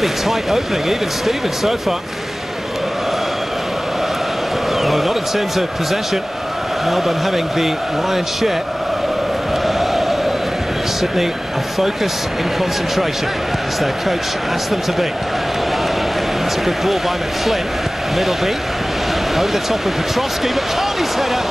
Pretty tight opening, even Stevens so far. Well, not in terms of possession. Melbourne having the lion's share. Sydney a focus in concentration, as their coach asked them to be. That's a good ball by McFlynn. Middleby over the top of Petrosky, but Carney's header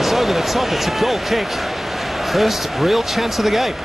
is over the top. It's a goal kick. First real chance of the game.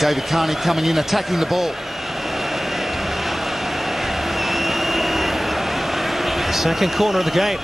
David Carney coming in, attacking the ball. Second corner of the game.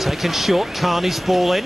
Taken short, Carney's ball in.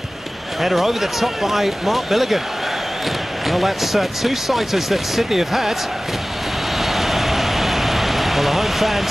Header over the top by Mark Milligan. Well, that's uh, two sighters that Sydney have had. Well, the home fans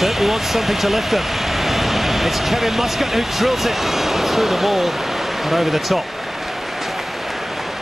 certainly want something to lift them. It's Kevin Muscat who drills it through the wall and over the top.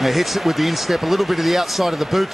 He hits it with the instep, a little bit of the outside of the boot.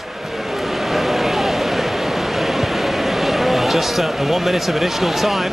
Just uh, the one minute of additional time.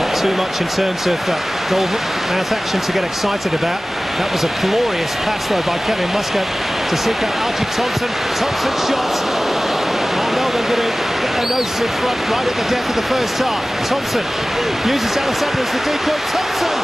Not too much in terms of uh, goal mouth action to get excited about. That was a glorious pass though by Kevin Muscat to seek out Archie Thompson. Thompson shot. Oh, Melbourne going to get their noses in front right at the death of the first half. Thompson uses Alexander as the decoy. Thompson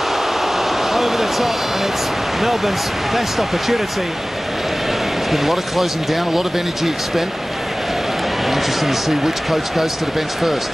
over the top and it's Melbourne's best opportunity. There's been a lot of closing down, a lot of energy expended. Interesting to see which coach goes to the bench first.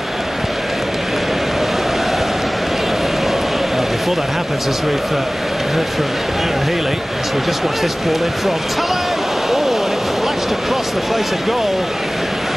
Well, before that happens, as we've uh, heard from Aaron Healy, so we just watched this ball in from Talay. Oh, and it flashed across the face of goal.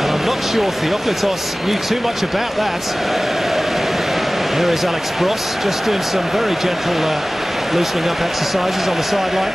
And I'm not sure Theoklitos knew too much about that. There is Alex Brosque, just doing some very gentle uh, loosening up exercises on the sideline.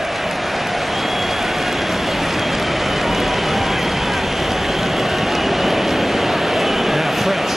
Now Fred.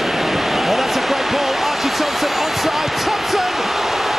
Oh, that's a great ball. Archie Thompson onside. Thompson!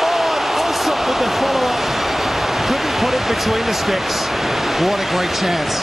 Oh, and Allsopp with the follow-up. Couldn't put it between the sticks. What a great chance.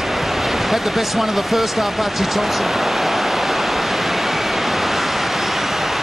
Had the best one of the first half, Archie Thompson.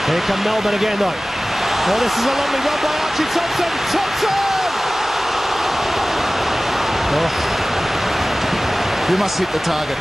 Here come Melbourne again, though. Oh, this is a lovely run by Archie Thompson. Thompson! Oh, You must hit the target.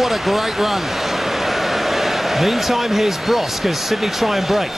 What a great run. meantime, here's Brosque as Sydney try and break.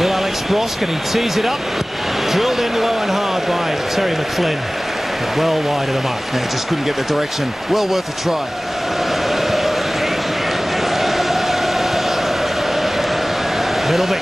Still Alex Brosque, and he tees it up. Drilled in low and hard by Terry McFlynn. But well wide of the mark. Yeah, just couldn't get the direction. Well worth a try. Middleby.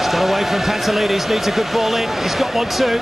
He's got away from Pantelidis. Needs a good ball in. He's got one too.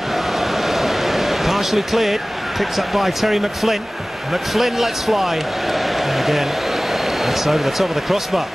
Partially cleared. Picked up by Terry McFlynn. McFlynn lets fly. And again, it's over the top of the crossbar.